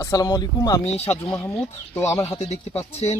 আসসালামু আলাইকুম, আমি সাজু মাহমুদ। তো আমার হাতে দেখতে পাচ্ছেন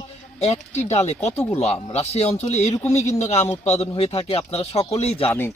একটি ডালে কতগুলো আম? রাজশাহী অঞ্চলে এরকমই কিন্তু আম উৎপাদন হয়ে থাকে, আপনারা সকলেই জানেন।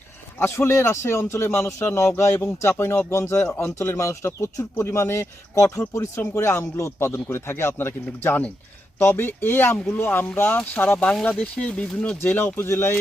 আসলে রাজশাহী অঞ্চলের মানুষরা নওগাঁ এবং চাঁপাইনবাবগঞ্জ অঞ্চলের মানুষরা প্রচুর পরিমাণে কঠোর পরিশ্রম করে আমগুলো উৎপাদন করে থাকে, আপনারা কিন্তু জানেন। তবে এই আমগুলো আমরা সারা বাংলাদেশের বিভিন্ন জেলা, উপজেলায়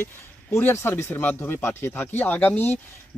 কোরিয়ার সার্ভিসের মাধ্যমে পাঠিয়ে থাকি। আগামী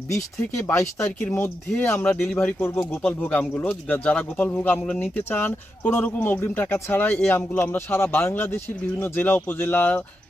বিশ থেকে বাইশ তারিখের মধ্যে আমরা ডেলিভারি করব গোপালভোগ আমগুলো। যারা গোপালভোগ আমগুলো নিতে চান কোনো রকম অগ্রিম টাকা ছাড়াই এই আমগুলো আমরা সারা বাংলাদেশের বিভিন্ন জেলা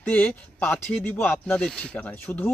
উপজেলাতে পাঠিয়ে দিব আপনাদের ঠিকানায়। শুধু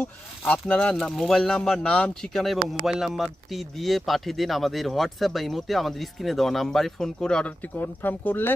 আপনারা মোবাইল নাম্বার, নাম, ঠিকানা এবং মোবাইল নাম্বারটি দিয়ে পাঠিয়ে দিন আমাদের হোয়াটসঅ্যাপ বা ইমোতে, আমাদের স্ক্রিনে দেওয়া নাম্বারে ফোন করে অর্ডারটি কনফার্ম করলে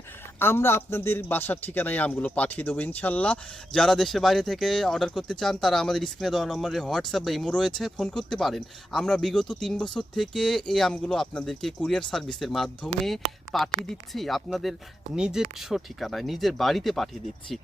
আমরা আপনাদের বাসার ঠিকানায় আমগুলো পাঠিয়ে দেবো ইনশাল্লাহ। যারা দেশের বাইরে থেকে অর্ডার করতে চান, তারা আমাদের স্ক্রিনে দেওয়া নম্বরে হোয়াটসঅ্যাপ বা ইমো রয়েছে, ফোন করতে পারেন। আমরা বিগত তিন বছর থেকে এই আমগুলো আপনাদেরকে কুরিয়ার সার্ভিসের মাধ্যমে পাঠিয়ে দিচ্ছি, আপনাদের নিজস্ব ঠিকানায়, নিজের বাড়িতে পাঠিয়ে দিচ্ছি।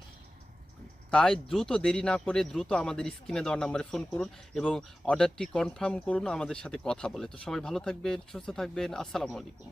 তাই দ্রুত দেরি না করে দ্রুত আমাদের স্ক্রিনে দেওয়া নাম্বারে ফোন করুন এবং অর্ডারটি কনফার্ম করুন আমাদের সাথে কথা বলে। তো সবাই ভালো থাকবেন, সুস্থ থাকবেন। আসসালামু আলাইকুম।